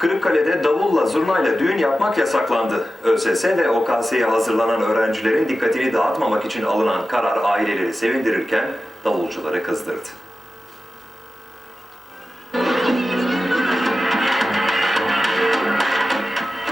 Kırıkkale'de davulla zurnayla düğün yapmak yasaklandı. ÖSS ve OKS'ye hazırlanan öğrencilerin dikkatini dağıtmamak için alınan karar aileleri sevindirirken davulcuları kızdırdı.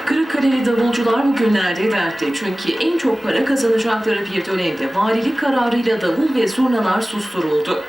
Kırıkkaleli davulcular bugünlerde dertte çünkü en çok para kazanacakları bir dönemde valilik kararıyla davul ve zurnalar susturuldu.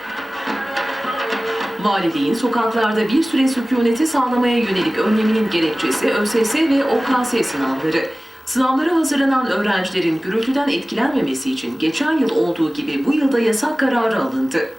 Valiliğin sokaklarda bir süre sükuneti sağlamaya yönelik önleminin gerekçesi ÖSS ve OKS sınavları. Sınavlara hazırlanan öğrencilerin gürültüden etkilenmemesi için geçen yıl olduğu gibi bu yılda yasak kararı alındı.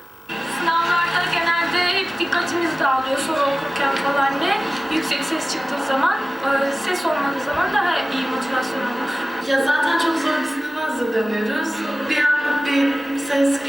Sınavlarda genelde hep dikkatimiz dağılıyor soru okurken falan ne yüksek ses çıktığı zaman e, ses olmadığı zaman daha iyi motivasyon olur. Ya zaten çok zor bir sınava hazırlanıyoruz. Bir anlık bir ses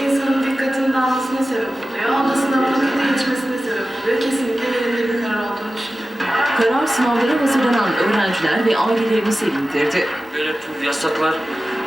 sınavlara hazırlanan öğrenciler ve ailelerini sevindirdi. Böyle tüm yasaklar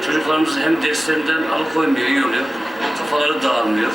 çocuklarımızı hem derslerinden alıkoymuyor, iyi oluyor. Kafaları dağılmıyor.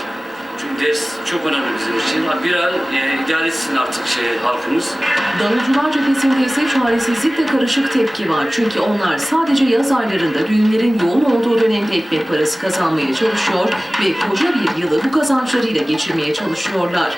Çünkü ders çok önemli bizim için. Bir ay e, idare etsin artık şey halkımız. Davulcular cephesinde ise çaresizlikle karışık tepki var. Çünkü onlar sadece yaz aylarında düğünlerin yoğun olduğu dönemde ekmek parası kazanmaya çalışıyor ve koca bir yılı bu kazançlarıyla geçirmeye çalışıyorlar.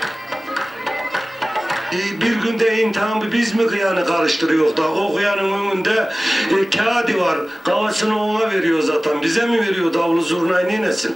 E, bir günde imtihanı biz mi kıyanı karıştırıyor da o kıyanın önünde e, kağıdı var kavasını ona veriyor zaten bize mi veriyor davulu zurnayı ninesin?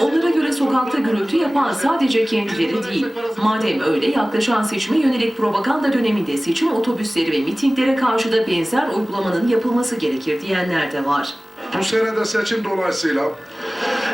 Onlara göre sokakta gürültü yapan sadece kendileri değil. Madem öyle yaklaşan seçime yönelik propaganda döneminde seçim otobüsleri ve mitinglere karşı da benzer uygulamanın yapılması gerekir diyenler de var. Bu sene de seçim dolayısıyla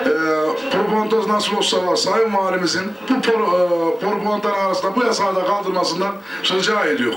e, propaganda nasıl olsa var Sayın Valimizin bu pro, e, arasında bu yasağı da kaldırmasından rica ediyor.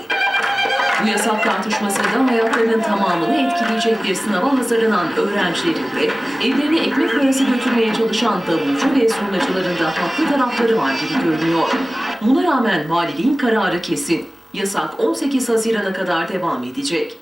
Bu yasak tartışmasında hayatlarının tamamını etkileyecek bir sınava hazırlanan öğrencilerin de evlerine ekmek parası götürmeye çalışan davulcu ve surnacıların da haklı tarafları var gibi görünüyor. Buna rağmen valiliğin kararı kesin. Yasak 18 Haziran'a kadar devam edecek.